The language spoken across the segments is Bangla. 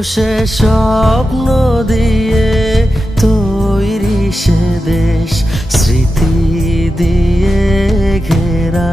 বসে স্বপ্ন দিয়ে তৈরি সে দেশ স্মৃতি দিয়ে ঘেরা।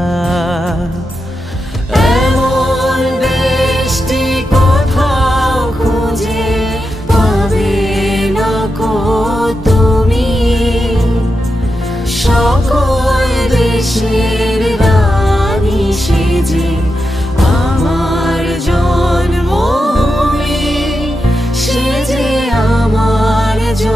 দেশের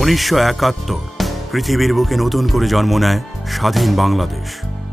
উনিশশো একাত্তর, পৃথিবীর বুকে নতুন করে জন্ম নেয় স্বাধীন বাংলাদেশ।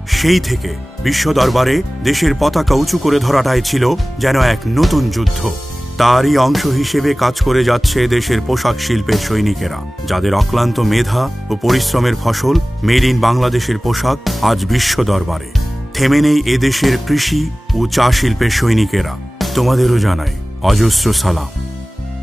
সেই থেকে বিশ্ব দরবারে দেশের পতাকা উঁচু করে ধরাটাই ছিল যেন এক নতুন যুদ্ধ। তারই অংশ হিসেবে কাজ করে যাচ্ছে দেশের পোশাক শিল্পের সৈনিকেরা, যাদের অক্লান্ত মেধা ও পরিশ্রমের ফসল মেড ইন বাংলাদেশের পোশাক আজ বিশ্ব দরবারে। থেমে নেই এদেশের কৃষি ও চা শিল্পের সৈনিকেরা। তোমাদেরও জানাই অজস্র সালাম।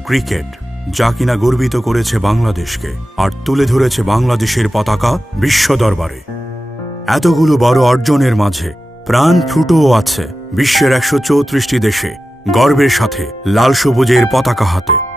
ক্রিকেট, যা কিনা গর্বিত করেছে বাংলাদেশকে, আর তুলে ধরেছে বাংলাদেশের পতাকা বিশ্ব দরবারে। এতগুলো বড় অর্জনের মাঝে প্রাণ ফুটও আছে বিশ্বের একশো চৌত্রিশটি দেশে। গর্বের সাথে লাল সবুজের পতাকা হাতে।